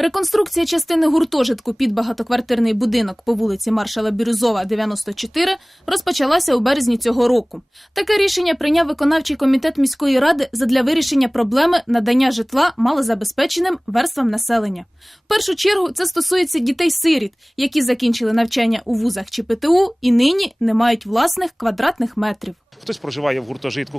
Реконструкція частини гуртожитку під багатоквартирний будинок по вулиці Маршала Бірюзова, 94, розпочалася у березні цього року. Таке рішення прийняв виконавчий комітет міської ради задля вирішення проблеми надання житла малозабезпеченим верствам населення. В першу чергу це стосується дітей-сиріт, які закінчили навчання у вузах чи ПТУ і нині не мають власних квадратних метрів. Хтось проживає в гуртожитку,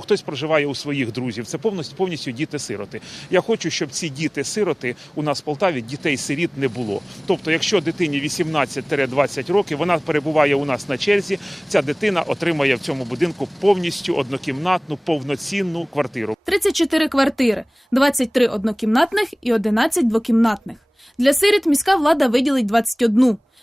хтось проживає у своїх друзів. Це повністю повністю діти-сироти. Я хочу, щоб ці діти-сироти у нас в Полтаві дітей-сиріт не було. Тобто, якщо дитині 18-20 років, вона перебуває у нас на черзі. Ця дитина отримає в цьому будинку повністю однокімнатну повноцінну квартиру. 34 квартири, 23 однокімнатних і 11 двокімнатних. Для сиріт міська влада виділить 21.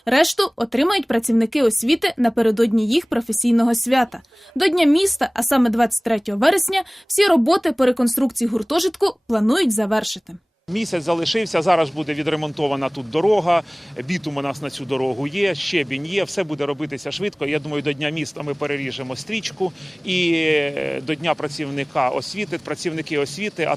Решту отримають працівники освіти напередодні їх професійного свята. До Дня міста, а саме 23 вересня, всі роботи по реконструкції гуртожитку планують завершити. Місяць залишився. Зараз буде відремонтована тут дорога. Бітум у нас на цю дорогу є. Щебінь є. Все буде робитися швидко. Я думаю, до дня міста ми переріжемо стрічку і е, до дня працівника освіти, працівники освіти, а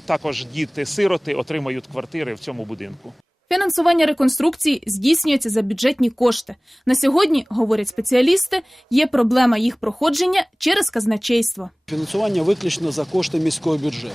також діти-сироти отримають квартири в цьому будинку. Фінансування реконструкції здійснюється за бюджетні кошти. На сьогодні, говорять спеціалісти, є проблема їх проходження через казначейство. Фінансування виключно за кошти міського бюджету.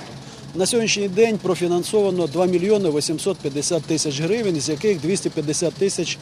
На сьогоднішній день профінансовано 2 мільйони 850 тисяч гривень, з яких 250 тисяч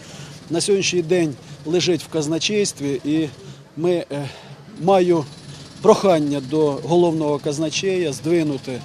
на сьогоднішній день лежить в казначействі. І ми е, маю прохання до головного казначея здвинути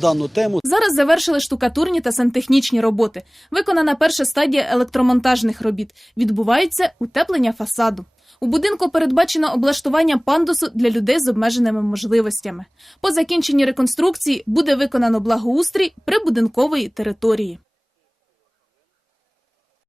дану тему. Зараз завершили штукатурні та сантехнічні роботи. Виконана перша стадія електромонтажних робіт. Відбувається утеплення фасаду. У будинку передбачено облаштування пандусу для людей з обмеженими можливостями. По закінченні реконструкції буде виконано благоустрій прибудинкової території.